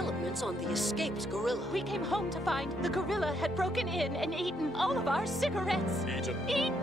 What's on the escaped gorilla? We came home to find the gorilla had broken in and eaten all of our cigarettes. Eaten. Eaten.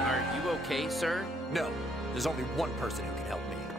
Are you okay, sir? No, there's only one person who can help me.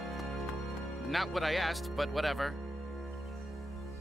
Not what I asked, but whatever.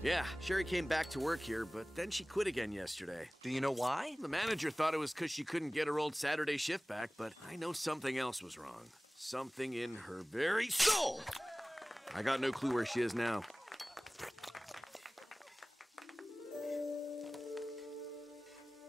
Yeah, Sherry came back to work here, but then she quit again yesterday. Do you know why? The manager thought it was because she couldn't get her old Saturday shift back, but I know something else was wrong. Something in her very soul. I got no clue where she is now.